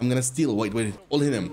I'm gonna steal. Wait, wait, hold him.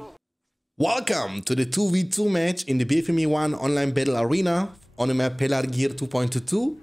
Welcome to the 2v2 match in the BFME 1 online battle arena on the map Pelargir 2.22.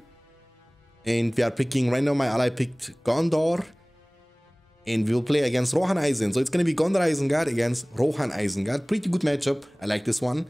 And we are picking now my ally picked Gondor. And we will play against Rohan Eisen. So it's gonna be Gondor Isengard against Rohan Isengard. Pretty good matchup. I like this one.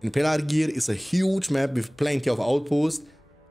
And Pelargir is a huge map with plenty of outposts.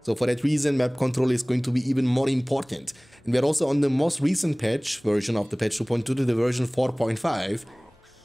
So for that reason, map control is going to be even more important. And we're also on the most recent patch version of the patch 2.2 to the version 4.5,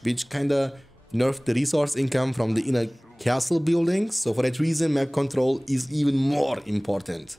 which kinda nerfed the resource income from the inner castle buildings. So for that reason, map control is even more important.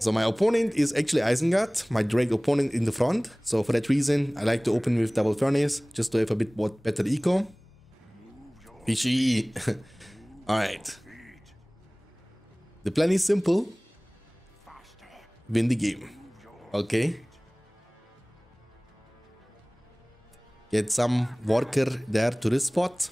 So my opponent is actually Isengard, my direct opponent in the front. So for that reason, I like to open with Double Furnace, just to have a bit more better eco. Fishy. Alright. The plan is simple. Win the game. Okay. Get some worker there to this spot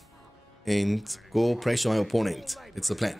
and go pressure my opponent. It's the plan.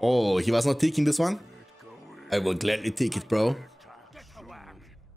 Oh, he was not taking this one? I will gladly take it, bro.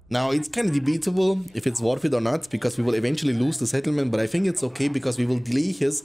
Now, it's kind of debatable if it's worth it or not, because we will eventually lose the settlement, but I think it's okay because we will delay his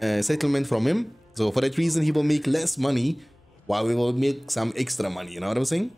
uh, settlement from him. So for that reason, he will make less money, while we will make some extra money, you know what I'm saying?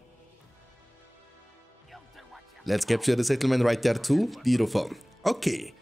Let's capture the settlement right there too. Beautiful. Okay.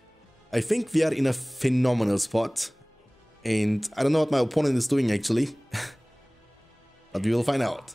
I think we are in a phenomenal spot. And I don't know what my opponent is doing actually. but we will find out.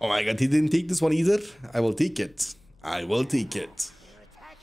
Oh my god, he didn't take this one either? I will take it. I will take it.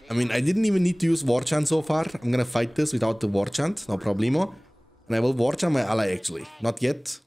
I mean, I didn't even need to use War Chant so far. I'm gonna fight this without the War Chant, no problemo. And I will War Chant my ally actually. Not yet.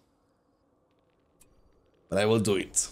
But I will do it.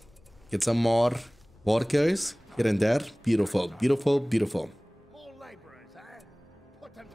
Get some more workers here and there. Beautiful, beautiful, beautiful.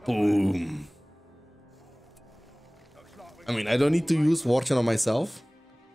Boom. I mean, I don't need to use War Chant on myself.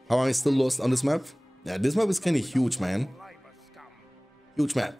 How am I still lost on this map? Yeah, this map is kind of huge, man. Huge map.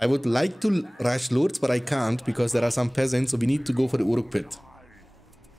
I would like to rush Lurtz, but I can't because there are some peasants, so we need to go for the Uruk pit.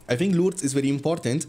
I think Lurtz is very important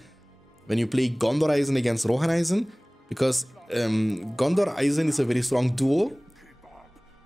when you play Gondor Eisen against Rohan Eisen because um, Gondor Eisen is a very strong duo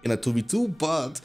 in a 2v2, but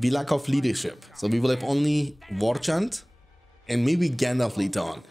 we lack of leadership. So we will have only War Chant and maybe Gandalf later on.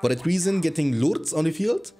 For that reason, getting Lurtz on the field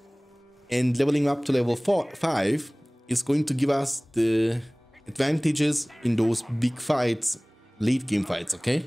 and leveling up to level four, 5 is going to give us the advantages in those big fights, late game fights, okay?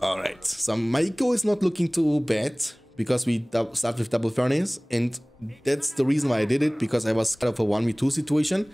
Alright, so Maiko is not looking too bad because we start with double furnace and that's the reason why I did it because I was kind of a 1v2 situation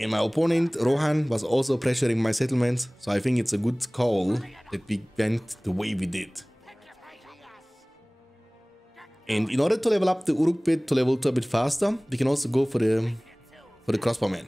and my opponent Rohan was also pressuring my settlements so I think it's a good call that we went the way we did. And in order to level up the Uruk pit to level 2 a bit faster, we can also go for the for the crossbowman.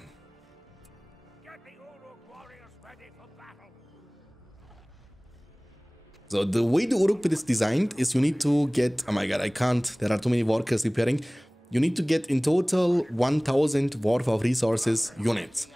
So the way the Uruk pit is designed is you need to get, oh my god, I can't, there are too many workers repairing. You need to get in total 1000 worth of resources units.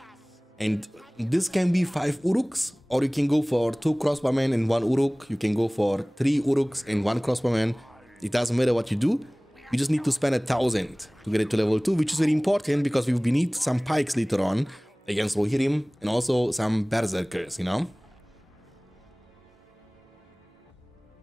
And this can be 5 Uruks, or you can go for 2 crossbowmen and 1 Uruk. You can go for 3 Uruks and 1 crossbowman. It doesn't matter what you do. You just need to spend a thousand to get it to level 2, which is very important because we will need some pikes later on against Rohirrim and also some berserkers, you know?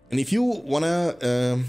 And if you wanna um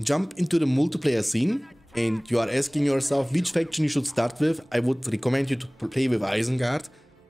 jump into the multiplayer scene and you are asking yourself which faction you should start with, I would recommend you to play with Isengard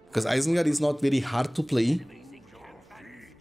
because Isengard is not very hard to play.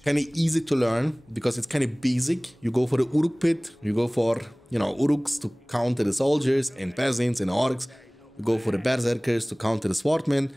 Kind of easy to learn because it's kind of basic. You go for the Uruk pit, you go for, you know, Uruks to counter the soldiers and peasants and orcs. You go for the berserkers to counter the swordmen.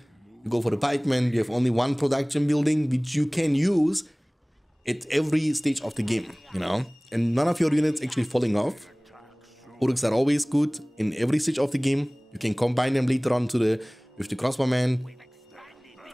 You go for the pikemen. You have only one production building which you can use at every stage of the game, you know, and none of your units actually falling off. Uruks are always good in every stage of the game. You can combine them later on to the with the crossbowman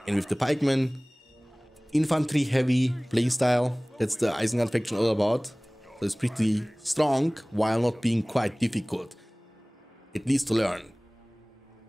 and with the pikeman. Infantry heavy playstyle. That's the Isengard faction all about. So it's pretty strong while not being quite difficult. At least to learn.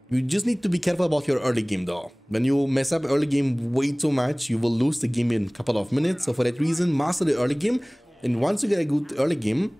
You just need to be careful about your early game though. When you mess up early game way too much, you will lose the game in a couple of minutes. So for that reason, master the early game. And once you get a good early game,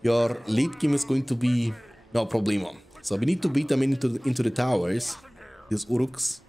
your late game is going to be no problemo. So we need to beat them into, into the towers. These Uruks.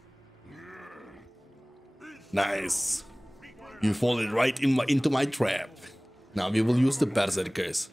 Nice. You fallen right in my, into my trap. Now we will use the Berserkers.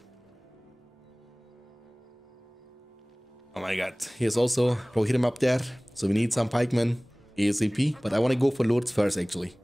Oh my god. Here's also Rohirrim up there. So we need some pikemen ASAP. But I want to go for Lurtz first actually.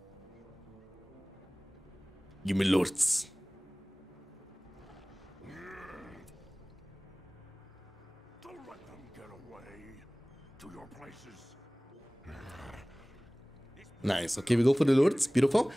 Give me Lurtz. Don't let them get away to your places. Nice. Okay, we go for the Lurtz. Beautiful.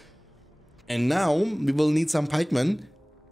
And now we will need some pikemen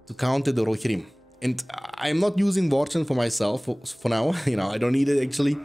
to counter the Rohirrim. And I'm not using Warchant for myself for, now. you know, I don't need it actually.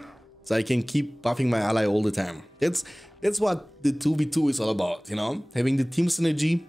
So I can keep buffing my ally all the time. That's that's what the 2v2 is all about, you know? Having the team synergy,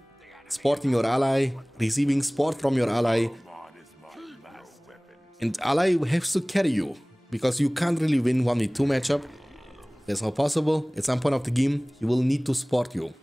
sporting your ally, receiving support from your ally. And ally has to carry you. Because you can't really win 1v2 matchup. That's not possible. At some point of the game, he will need to support you.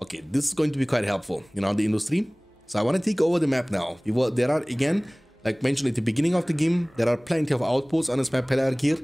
Okay, this is going to be quite helpful, you know, the industry. So I want to take over the map now. There are, again, like mentioned at the beginning of the game, there are plenty of outposts on this map here,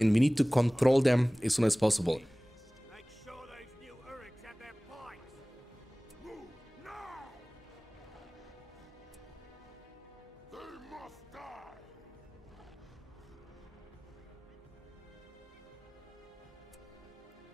and we need to control them as soon as possible.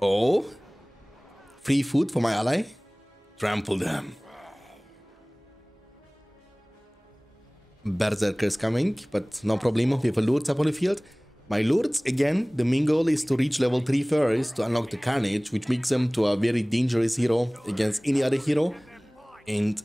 Oh, free food for my ally. Trample them. Berserkers coming, but no problemo. We have a Lurtz up on the field. My Lurtz, again, the main goal is to reach level 3 first to unlock the Carnage, which makes them to a very dangerous hero against any other hero. And,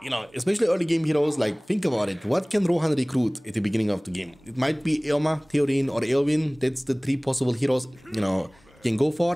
you know, especially early game heroes, like, think about it. What can Rohan recruit at the beginning of the game? It might be Eomer, Theoden, or Eowyn. That's the three possible heroes, you know, can go for.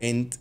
And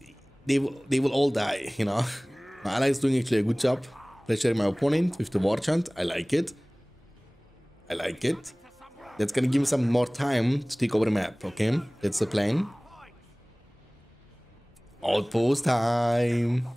they, they will all die, you know. My ally is doing actually a good job pressuring my opponent with the war chant. I like it. I like it. That's gonna give me some more time to take over the map, okay? That's the plan. Outpost time.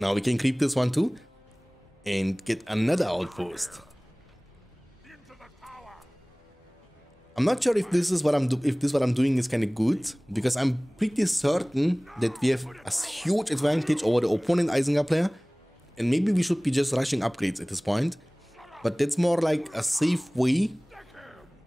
Now we can creep this one too. And get another outpost. I'm not sure if this is what I'm do if this what I'm doing is kind of good because I'm pretty certain that we have a huge advantage over the opponent Isengard player and maybe we should be just rushing upgrades at this point but that's more like a safe way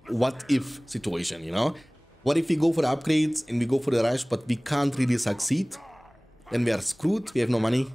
what if situation you know? What if we go for the upgrades and we go for the rush but we can't really succeed? Then we are screwed we have no money.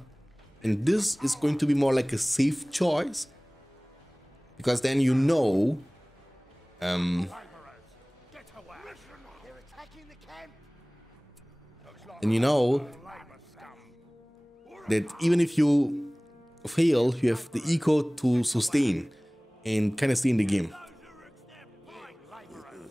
And this is going to be more like a safe choice because then you know um Get away. They're attacking the camp. And you know that even if you fail, you have the eco to sustain and kind of stay in the game.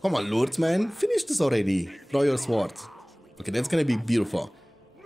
Come on, Lurtz, man. Finish this already. Draw your sword. Okay, that's gonna be beautiful.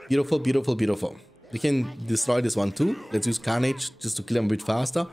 Beautiful, beautiful, beautiful. We can destroy this one too. Let's use Carnage just to kill him a bit faster.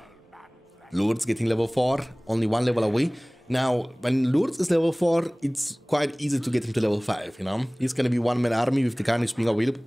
Lurtz getting level 4, only one level away. Now, when Lurtz is level 4, it's quite easy to get him to level 5, you know? He's gonna be one-man army with the Carnage being available.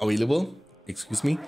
Available, excuse me.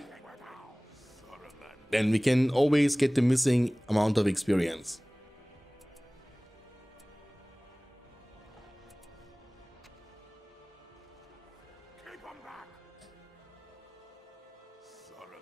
Then we can always get the missing amount of experience.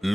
Keep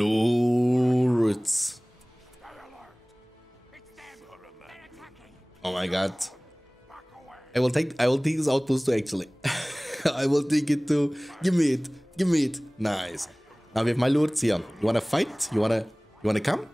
I will take I will take this outpost too actually. I will take it too. Give me it. Give me it. Nice. Now we have my Lurtz here. You wanna fight? You wanna you wanna come?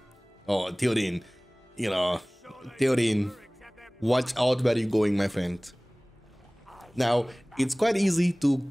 Oh Theoden. You know Theoden. Watch out where you're going, my friend. Now, it's quite easy to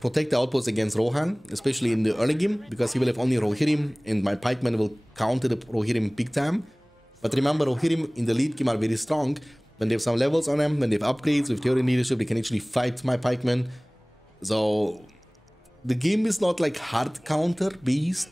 protect the outpost against Rohan, especially in the early game, because he will have only Rohirrim, and my pikemen will counter the Rohirrim big time. But remember, Rohirrim in the lead game are very strong. When they have some levels on them, when they have upgrades with Theoden leadership, they can actually fight my pikemen. So, the game is not like hard counter based,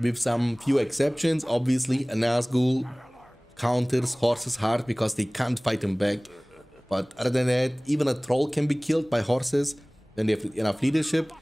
with some few exceptions. Obviously, a Nazgul counters horses hard because they can't fight him back. But other than that, even a troll can be killed by horses when they have enough leadership.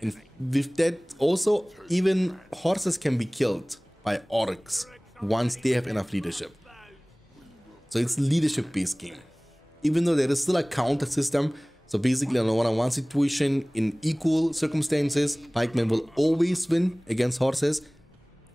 And with that, also, even horses can be killed by orcs once they have enough leadership. So it's leadership based game. Even though there is still a counter system, so basically in a one-on-one situation in equal circumstances, pikemen will always win against horses.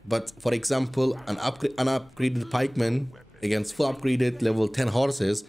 But for example, an upgrade unupgraded pikeman against full upgraded level 10 horses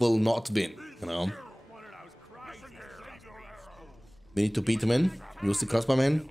will not win, you know. We need to beat him in, use the crossbowman.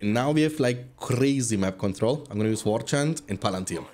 And now we have like crazy map control. I'm gonna use War Chant and Palantir.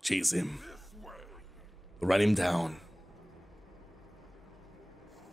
Chase him. Run him down.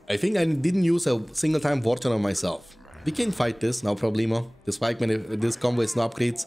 I think I didn't use a single time Warchant on myself. We can fight this, no problemo. This pikeman, this combo is no upgrades.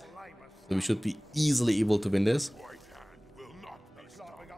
So we should be easily able to win this.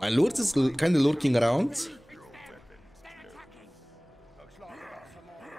My Lord is kind of lurking around.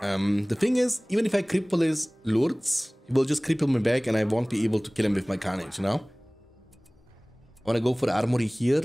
Um, the thing is, even if I cripple his Lurtz, he will just cripple me back and I won't be able to kill him with my carnage, you know? I wanna go for armory here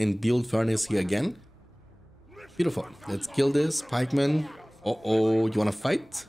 and build furnace here again. Beautiful. Let's kill this pikeman. Uh-oh, you wanna fight?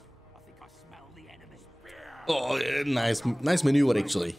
Oh, nice, nice maneuver actually.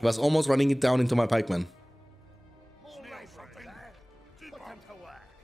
I was almost running it down into my pikeman.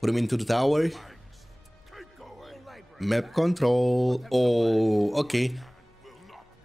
Put him into the tower. Map control. Oh, okay.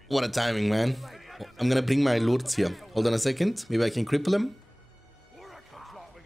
What a timing, man. I'm gonna bring my Lurtz here. Hold on a second. Maybe I can cripple him.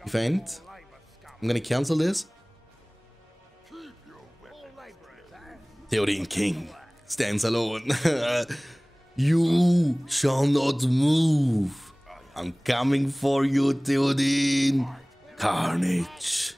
Event. I'm gonna cancel this. Theoden King stands alone. you shall not move. I'm coming for you, Theoden. Carnage.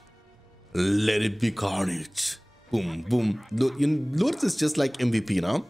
Let it be carnage. Boom, boom. Lurtz is just like MVP now.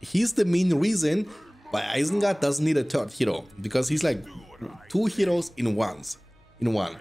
He's the main reason why Isengard doesn't need a third hero. Because he's like two heroes in ones. In one.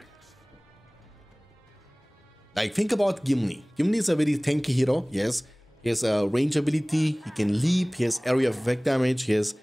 Like think about Gimli. Gimli is a very tanky hero, yes. He has a range ability, he can leap, he has area of effect damage, he has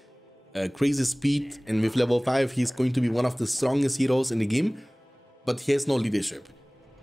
uh, crazy speed, and with level 5 he's going to be one of the strongest heroes in the game, but he has no leadership.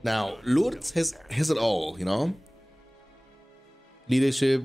Now, Lurtz has, has it all, you know? Leadership,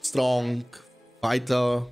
strong, fighter,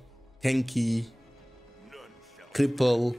tanky, cripple.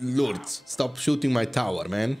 Lurtz, stop shooting my tower, man.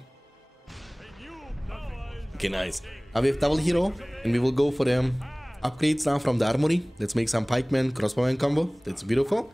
Okay, nice. Now we have double hero, and we will go for the upgrades now from the armory. Let's make some pikeman crossbowman combo. That's beautiful.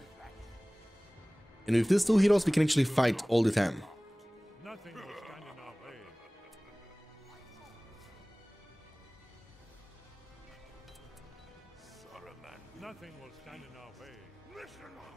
And with these two heroes, we can actually fight all the time.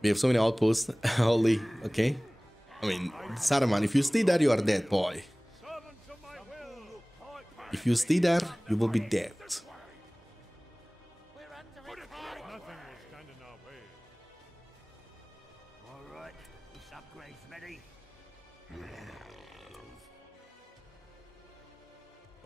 We have so many outposts. Holy, okay. I mean, Saruman, if you stay there, you are dead, boy. If you stay there, you will be dead.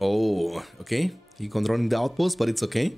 Oh, okay. He controlling the outpost, but it's okay.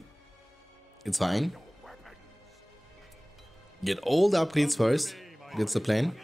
It's fine. Get all the upgrades first. That's the plan.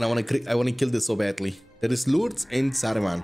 And I want to I want to kill this so badly. There is Lurtz and Saruman.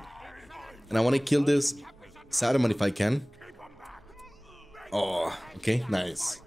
And I want to kill this Saruman if I can. Oh, okay, nice.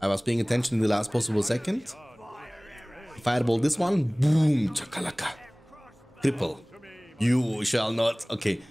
I was paying attention in the last possible second. Fireball this one. Boom. Chakalaka. Triple. You shall not. Okay.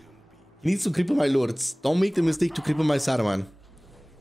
He needs to cripple my Lurtz. Don't make the mistake to cripple my Saruman.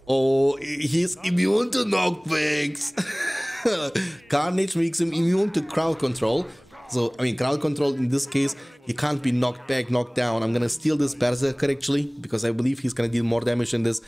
Oh, he's immune to knockbacks. Carnage makes him immune to crowd control. So, I mean, crowd control in this case, he can't be knocked back, knocked down. I'm gonna steal this Berserker actually, because I believe he's gonna deal more damage than this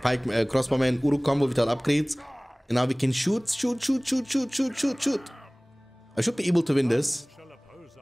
Pike uh, Crossbowman Uruk combo without upgrades. And now we can shoot, shoot, shoot, shoot, shoot, shoot, shoot, shoot. I should be able to win this.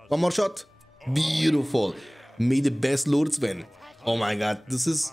One more shot. Beautiful. May the best Lurtz win. Oh my god, this is...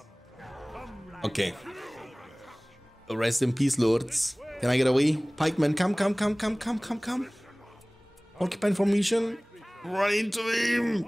Okay. Rest in peace, Lurtz. Can I get away? Pikeman, come, come, come, come, come, come, come. Porcupine formation. Run into him.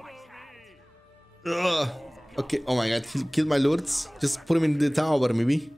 Ugh. Okay, oh my god, he killed my Lurtz. Just put him in the tower, maybe.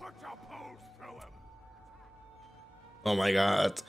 Put your paws through him. Oh my god.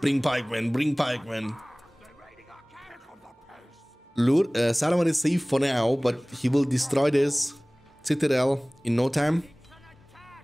Bring pikemen, bring pikemen. They're raiding our camp. Pick up the pace. Lure, uh, Saruman is safe for now, but he will destroy this citadel in no time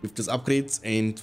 with these upgrades and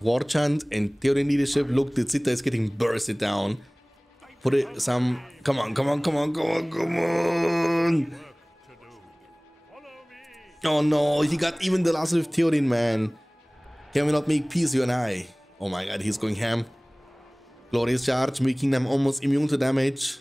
war chant and Theoden leadership. Look, the citadel is getting bursted down. Put it some. Come on, come on, come on, come on, come on. Oh no, he got even the last with Theoden, man. Can we not make peace, you and I? Oh my god, he's going ham. Glorious charge, making them almost immune to damage.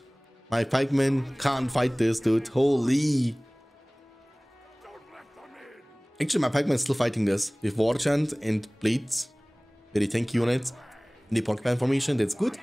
My pikemen can't fight this, dude. Holy. Actually, my pikemen still fighting this with War Chant and Blades. Very tanky units in the porcupine formation. That's good.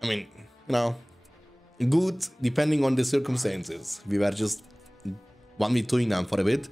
I mean, you know, good depending on the circumstances. We were just one v doing them for a bit.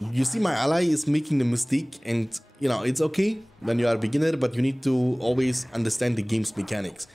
You see, my ally is making the mistake, and you know, it's okay when you are a beginner, but you need to always understand the game's mechanics.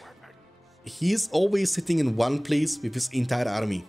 He is always sitting in one place with his entire army.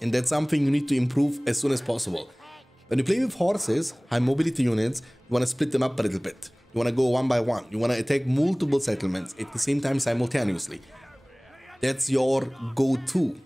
And that's something you need to improve as soon as possible. When you play with horses, high mobility units, you want to split them up a little bit. You want to go one by one. You want to attack multiple settlements at the same time simultaneously. That's your go-to.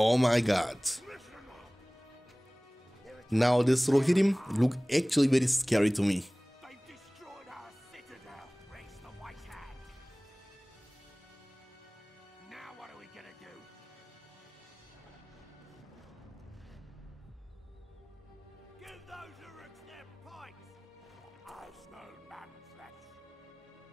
Oh my god. Now this Rohirrim look actually very scary to me.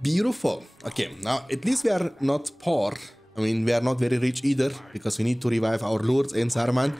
Beautiful. Okay, now at least we are not poor. I mean, we are not very rich either because we need to revive our Lurtz and Saruman.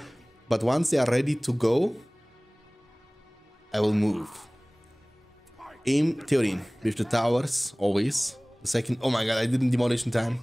But once they are ready to go, I will move. Aim Theorin with the towers, always. The second, oh my god, I didn't demolish in time.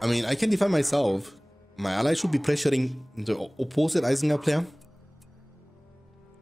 I mean, I can defend myself. My ally should be pressuring the opposite Isengard player.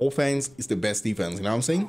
Offense is the best defense, you know what I'm saying?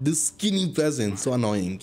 This skinny peasant, so annoying.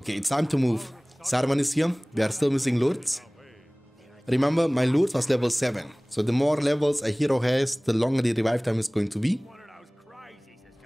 Okay, it's time to move. Saruman is here. We are still missing Lurtz. Remember, my lord was level 7. So the more levels a hero has, the longer the revive time is going to be.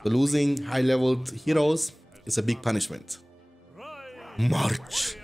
So losing high-leveled heroes is a big punishment. March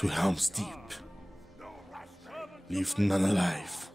to Helm's Deep. Leave none alive.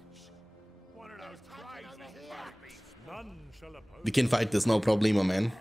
We can fight this, no problemo, man.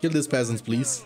Kill these peasants, please.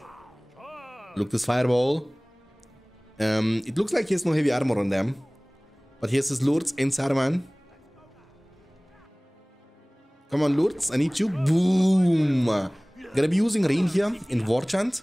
Look, this fireball. Um, it looks like he has no heavy armor on them. But he has his Lurtz and Saruman. Come on, Lurtz, I need you. Boom! Gonna be using rain here in War Chant.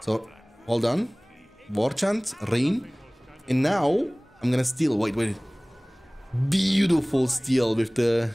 So, hold on. War Chant, rain. And now, I'm gonna steal. Wait, wait. Beautiful steal with the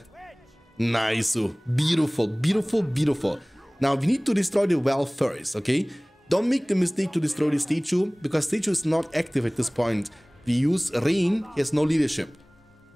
Nice. Beautiful, beautiful, beautiful. Now we need to destroy the well first, okay? Don't make the mistake to destroy the statue because statue is not active at this point. We use rain, he has no leadership.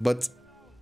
But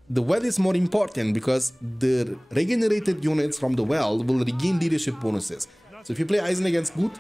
the well is more important because the regenerated units from the well will regain leadership bonuses. So if you play Eisen against good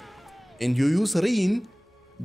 and you use rain,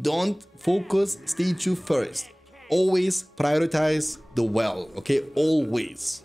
don't focus statue first. Always prioritize the well, okay? Always.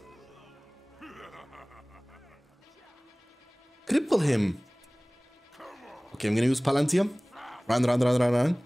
Cripple him. Okay, I'm gonna use Palantir. Run, run, run, run, run.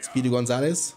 Speedy Gonzalez.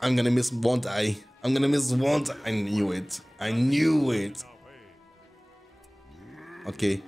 I'm gonna miss Won't I? I'm gonna miss I? I knew it. I knew it. Okay.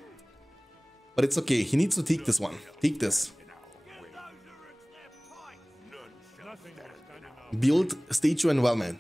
But it's okay. He needs to take this one. Take this. Build statue and wellman.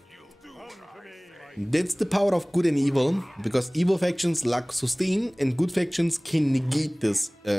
That's the power of good and evil, because evil factions lack sustain, and good factions can negate this, uh,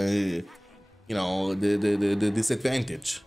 you know, the, the, the, the disadvantage.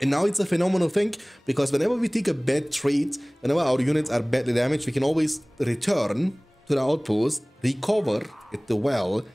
And now it's a phenomenal thing because whenever we take a bad trade, whenever our units are badly damaged, we can always return to the outpost, recover at the well,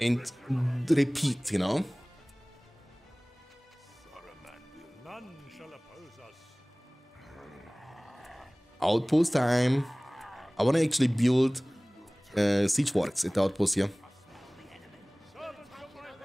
and repeat, you know? Outpost time. I want to actually build uh, siege works at the outpost here.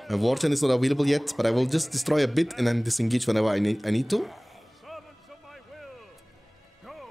My warden is not available yet, but I will just destroy a bit and then disengage whenever I need, I need to.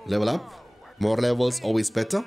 Level up. More levels, always better.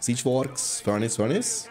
Siege works, furnace, furnace.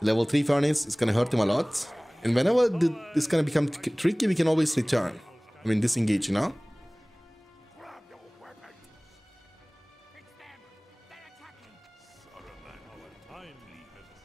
Level 3 furnace is gonna hurt him a lot. And whenever the, this gonna become tricky, we can always return. I mean, disengage, you know?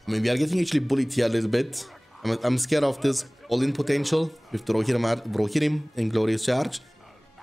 I mean, we are getting actually bullied here a little bit. I'm, I'm scared of this all-in potential with the Rohirrim, Rohirrim in Glorious Charge.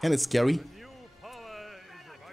And it's scary.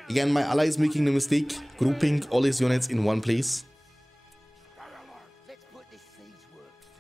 Again, my ally is making the mistake, grouping all his units in one place.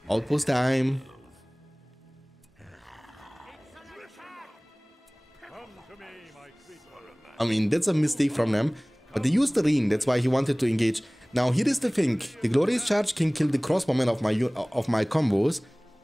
Outpost time. I mean, that's a mistake from them. But they used the rain, that's why he wanted to engage. Now, here is the thing. The Glorious Charge can kill the crossbowmen of my of my combos,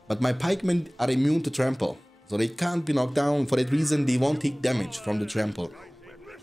but my pikemen are immune to trample. So they can't be knocked down. For that reason, they won't take damage from the trample.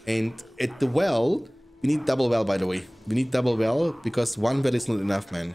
And at the well, we need double well, by the way. We need double well, because one well is not enough, man.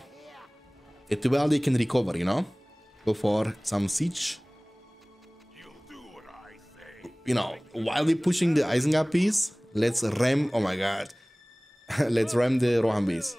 At the well, they can recover, you know? Go for some siege. You know, while we're pushing the Isengard piece, let's ram... Oh my god. let's ram the Rohan base.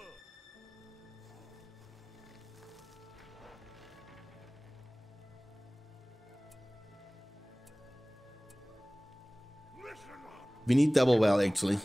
We need double well, actually.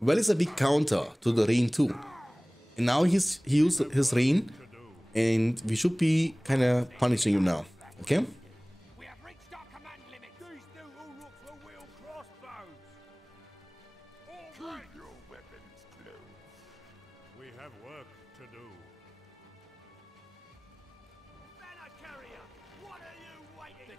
Well is a big counter to the rain too. And now he's he used his rain and we should be kind of punishing him now. Okay?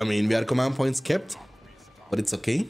I mean, we are command points kept, but it's okay.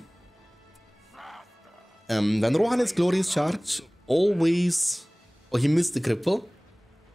Um, then Rohan is glorious charge. Always. Oh, he missed the cripple.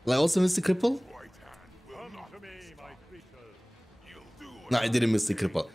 I also miss the cripple? No, I didn't miss the cripple.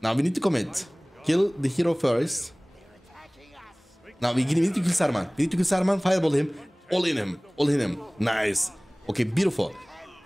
Now we need to commit. Kill the hero first. Now we need to kill Saruman. We need to kill Saruman, fireball him, all in him, all in him. Nice. Okay, beautiful.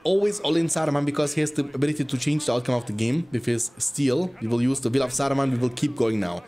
Always all in Saruman because he has the ability to change the outcome of the game with his steel. We will use the will of Saruman. We will keep going now.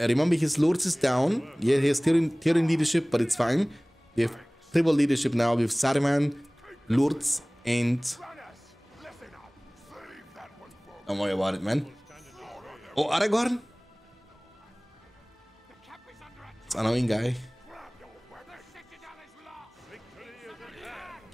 Uh, remember, his Lurtz is down. Yeah, he has Tyrion, Tyrion leadership, but it's fine. We have triple leadership now with Saruman, Lurtz, and don't worry about it, man. Oh, Aragorn? It's annoying guy.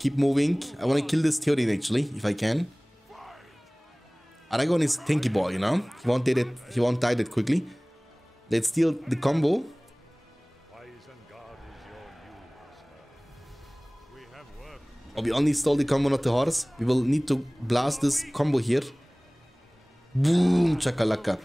Keep moving. I want to kill this Theoden actually, if I can. Aragorn is tanky boy, you know? He won't die he won't die that quickly. Let's steal the combo. Oh, we only stole the combo, not the horse. We will need to blast this combo here. Boom, chakalaka.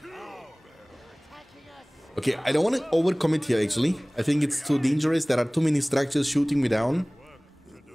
Okay, I don't want to overcommit here actually. I think it's too dangerous. There are too many structures shooting me down.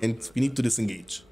And we need to disengage.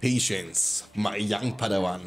Patience, my young Padawan.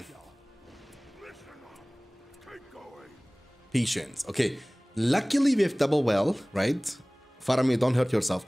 Patience. Okay. Luckily we have double well, right? Faramir, don't hurt yourself.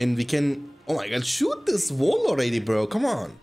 And we can... Oh my god, shoot this wall already, bro. Come on.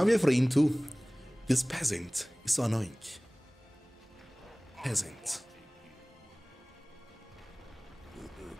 Now we have rain too. This peasant is so annoying. Peasant.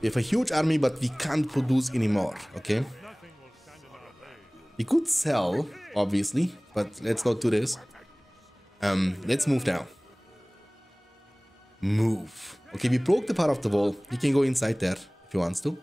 We have a huge army, but we can't produce anymore, okay? We could sell, obviously, but let's not do this. Um, let's move now. Move. Okay, we broke the part of the wall. You can go inside there if you wants to.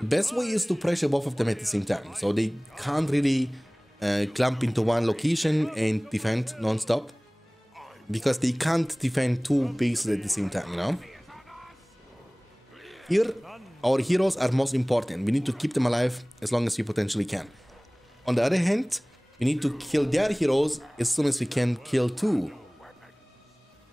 Best way is to pressure both of them at the same time, so they can't really uh, clump into one location and defend non-stop. Because they can't defend two bases at the same time, you know? Here, our heroes are most important. We need to keep them alive as long as we potentially can. On the other hand, we need to kill their heroes as soon as we can kill two.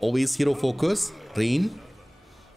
Always hero focus. Rain.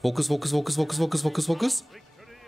Focus, focus, focus, focus, focus, focus, focus.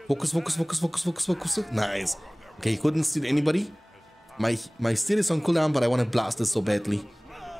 Focus, focus, focus, focus, focus, focus. Nice. Okay, he couldn't steal anybody. My my steal is on cooldown, but I want to blast this so badly.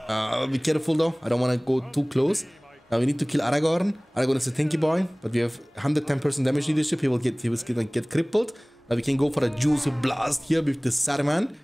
Uh, be careful though. I don't want to go too close. Now we need to kill Aragorn. Aragorn is a tanky boy, but we have 110% damage leadership. He will get he will get crippled. Now we can go for a juicy blast here with the Saruman.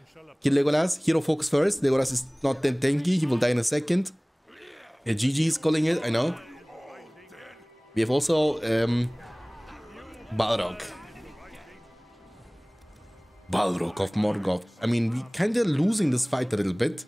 Kill Legolas. Hero focus first. Legolas is not that tanky. He will die in a second. Yeah, GG is calling it. I know. We have also um, Balrog. Balrog of Morgoth. I mean, we kinda losing this fight a little bit.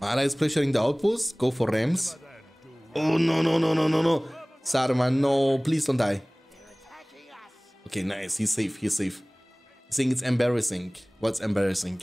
Mara is pressuring the outpost. Go for Rams. Oh, no, no, no, no, no, no. Saruman, no, please don't die. Okay, nice. He's safe. He's safe. He's saying it's embarrassing. What's embarrassing?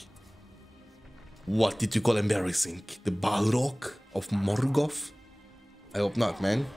What did you call embarrassing? The Balrog of Morgoth? I hope not, man.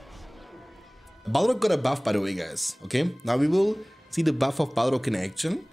Balrog got a buff, by the way, guys. Okay, now we will see the buff of Balrog in action.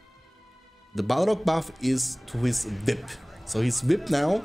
The Balrog buff is to his whip. So his whip now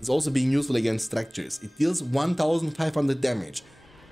is also being useful against structures. It deals 1500 damage.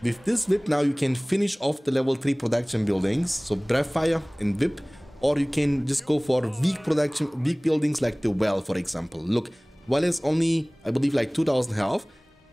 With this whip now you can finish off the level 3 production buildings, so breath fire and whip, or you can just go for weak production, weak buildings like the well, for example. Look, well is only, I believe, like 2000 health,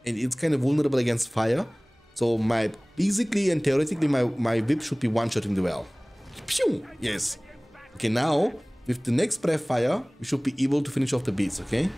and it's kind of vulnerable against fire. So my basically and theoretically my, my whip should be one-shotting the well. Pew! Yes. Okay, now with the next breath fire, we should be able to finish off the beats, okay?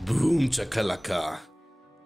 Boom chakalaka.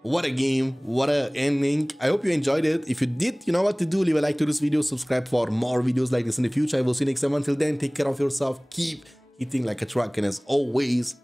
What a game, what a ending. I hope you enjoyed it. If you did, you know what to do. Leave a like to this video, subscribe for more videos like this in the future. I will see you next time. Until then, take care of yourself. Keep hitting like a truck. And as always,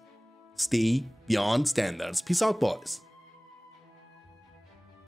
stay beyond standards. Peace out, boys.